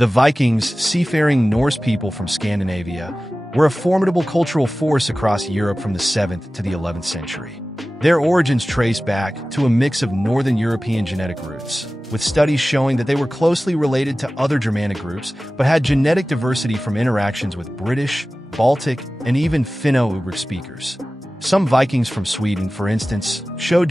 The Vikings, seafaring Norse people from Scandinavia, were a formidable cultural force across Europe from the 7th to the 11th century. Their origins trace back to a mix of Northern European genetic roots, with studies showing that they were closely related to other Germanic groups, but had genetic diversity from interactions with British, Baltic, and even Finno-Ugric speakers. Some Vikings from Sweden, for instance, showed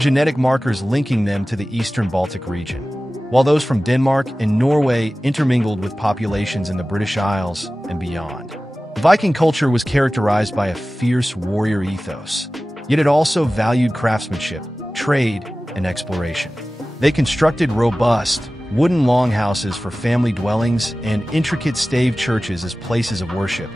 genetic markers linking them to the eastern Baltic region, while those from Denmark and Norway intermingled with populations in the British Isles and beyond. Viking culture was characterized by a fierce warrior ethos, yet it also valued craftsmanship, trade, and exploration. They constructed robust, wooden longhouses for family dwellings and intricate stave churches as places of worship,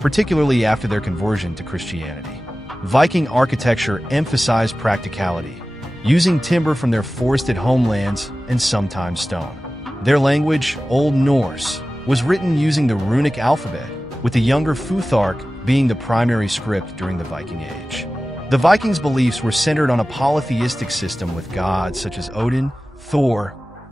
particularly after their conversion to Christianity. Viking architecture emphasized practicality, using timber from their forested homelands and sometimes stone. Their language, Old Norse, was written using the runic alphabet, with the younger Futhark being the primary script during the Viking Age. The Vikings' beliefs were centered on a polytheistic system with gods such as Odin, Thor,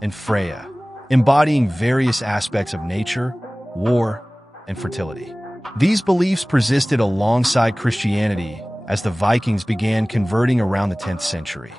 and Freya, embodying various aspects of nature, war, and fertility. These beliefs persisted alongside Christianity as the Vikings began converting around the 10th century.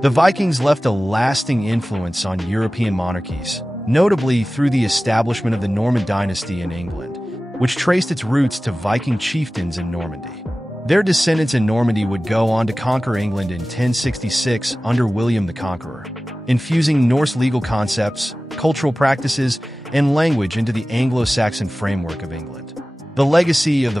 The Vikings left a lasting influence on European monarchies, notably through the establishment of the Norman dynasty in England, which traced its roots to Viking chieftains in Normandy. Their descendants in Normandy would go on to conquer England in 1066 under William the Conqueror, infusing Norse legal concepts, cultural practices, and language into the Anglo-Saxon framework of England. The legacy of the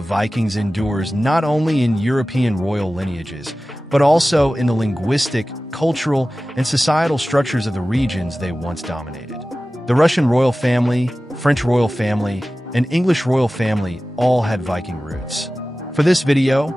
Vikings endures not only in European royal lineages, but also in the linguistic, cultural, and societal structures of the regions they once dominated. The Russian royal family, French royal family, and English royal family all had Viking roots. For this video,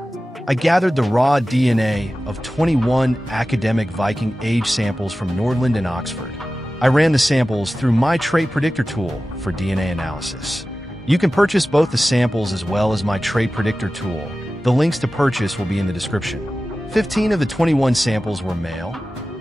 I gathered the raw DNA of 21 academic Viking age samples from Nordland and Oxford. I ran the samples through my trait predictor tool for DNA analysis. You can purchase both the samples as well as my trait predictor tool. The links to purchase will be in the description. 15 of the 21 samples were male,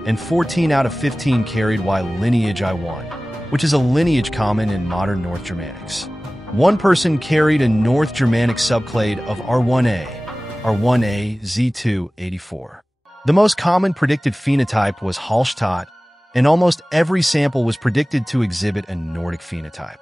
and 14 out of 15 carried Y lineage I1, which is a lineage common in modern North Germanics. One person carried a North Germanic subclade of R1A, R1A Z284. The most common predicted phenotype was Hallstatt, and almost every sample was predicted to exhibit a Nordic phenotype.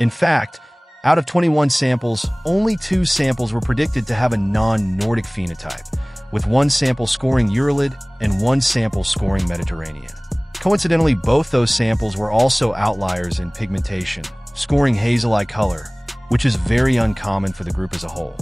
In fact, out of 21 samples, only two samples were predicted to have a non-Nordic phenotype, with one sample scoring Uralid and one sample scoring Mediterranean. Coincidentally, both those samples were also outliers in pigmentation, scoring hazel-eye color, which is very uncommon for the group as a whole.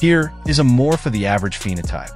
Here is a more for the average phenotype.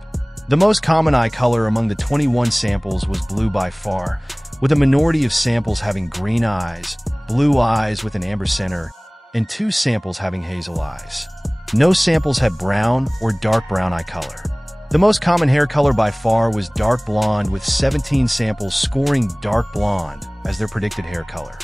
The most common eye color among the 21 samples was blue by far, with a minority of samples having green eyes, blue eyes with an amber center, and two samples having hazel eyes. No samples had brown or dark brown eye color. The most common hair color by far was dark blonde, with 17 samples scoring dark blonde as their predicted hair color.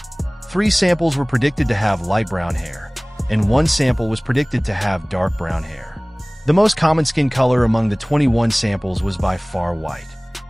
Three samples were predicted to have light brown hair, and one sample was predicted to have dark brown hair. The most common skin color among the 21 samples was by far white.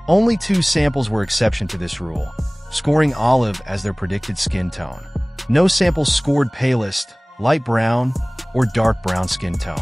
Only two samples were exception to this rule, scoring olive as their predicted skin tone. No samples scored palest, light brown, or dark brown skin tone.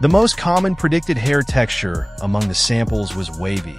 The most common predicted hair texture among the samples was wavy,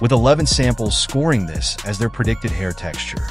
with 11 samples scoring this as their predicted hair texture.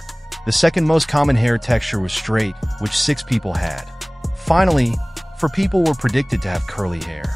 The second most common hair texture was straight, which six people had. Finally, for people were predicted to have curly hair.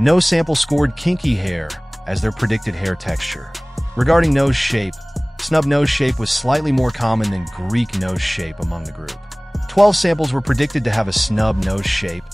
No sample scored kinky hair as their predicted hair texture. Regarding nose shape, snub nose shape was slightly more common than Greek nose shape among the group. 12 samples were predicted to have a snub nose shape,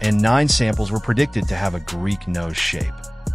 and 9 samples were predicted to have a Greek nose shape.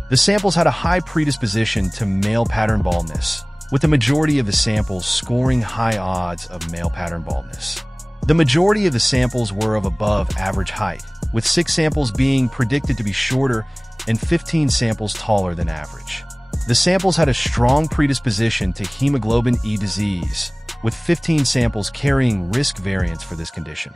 The samples had a high predisposition to male pattern baldness, with the majority of the samples scoring high odds of male pattern baldness. The majority of the samples were of above average height, with 6 samples being predicted to be shorter and 15 samples taller than average. The samples had a strong predisposition to hemoglobin E disease, with 15 samples carrying risk variants for this condition.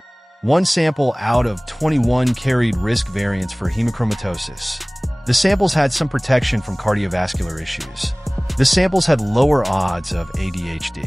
One sample out of 21 carried risk variants for hemochromatosis. The samples had some protection from cardiovascular issues. The samples had lower odds of ADHD.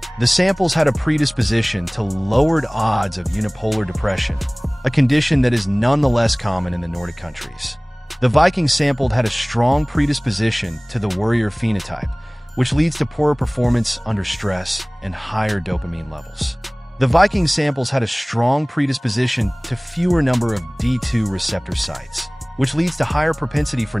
The samples had a predisposition to lowered odds of unipolar depression, a condition that is nonetheless common in the Nordic countries. The Viking sampled had a strong predisposition to the worrier phenotype, which leads to poorer performance under stress and higher dopamine levels. The Viking samples had a strong predisposition to fewer number of D2 receptor sites, which leads to higher propensity for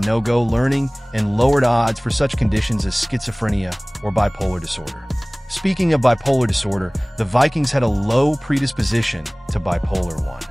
no-go learning and lowered odds for such conditions as schizophrenia or bipolar disorder. Speaking of bipolar disorder, the Vikings had a low predisposition to bipolar 1.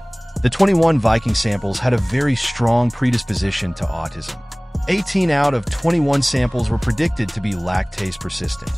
The 21 Viking samples had a very strong predisposition to autism. 18 out of 21 samples were predicted to be lactase persistent.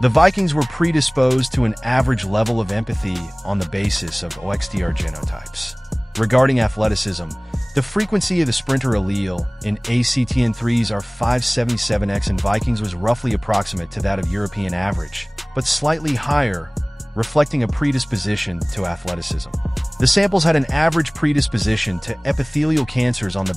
The Vikings were predisposed to an average level of empathy on the basis of OXTR genotypes. Regarding athleticism, the frequency of the sprinter allele in ACTN3s are 577X and Vikings was roughly approximate to that of European average, but slightly higher, reflecting a predisposition to athleticism. The samples had an average predisposition to epithelial cancers on the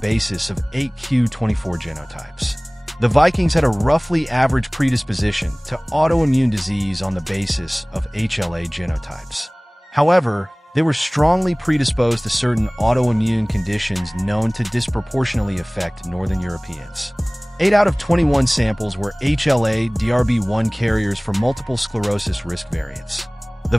basis of 8q24 genotypes. The Vikings had a roughly average predisposition to autoimmune disease on the basis of HLA genotypes. However, they were strongly predisposed to certain autoimmune conditions known to disproportionately affect Northern Europeans. 8 out of 21 samples were HLA DRB1 carriers for multiple sclerosis risk variants. The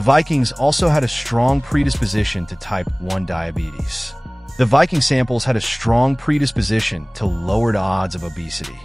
Vikings also had a strong predisposition to type 1 diabetes. The Viking samples had a strong predisposition to lowered odds of obesity.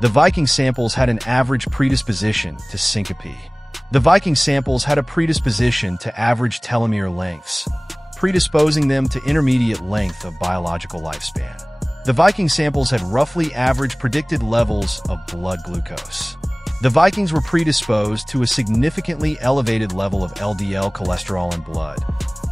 The Viking samples had an average predisposition to syncope. The Viking samples had a predisposition to average telomere lengths, predisposing them to intermediate length of biological lifespan. The Viking samples had roughly average predicted levels of blood glucose. The Vikings were predisposed to a significantly elevated level of LDL cholesterol in blood,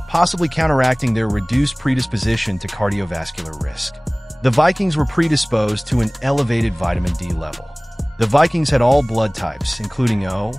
possibly counteracting their reduced predisposition to cardiovascular risk. The Vikings were predisposed to an elevated vitamin D level. The Vikings had all blood types, including O,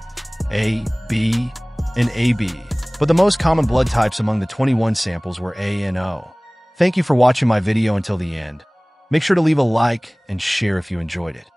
A, B, and AB, but the most common blood types among the 21 samples were A and O. Thank you for watching my video until the end. Make sure to leave a like and share if you enjoyed it.